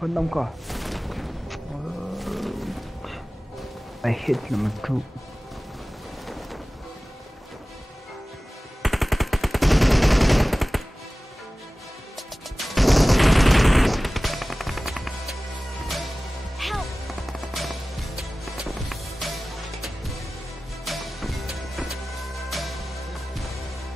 One number. Uh, I hit number two.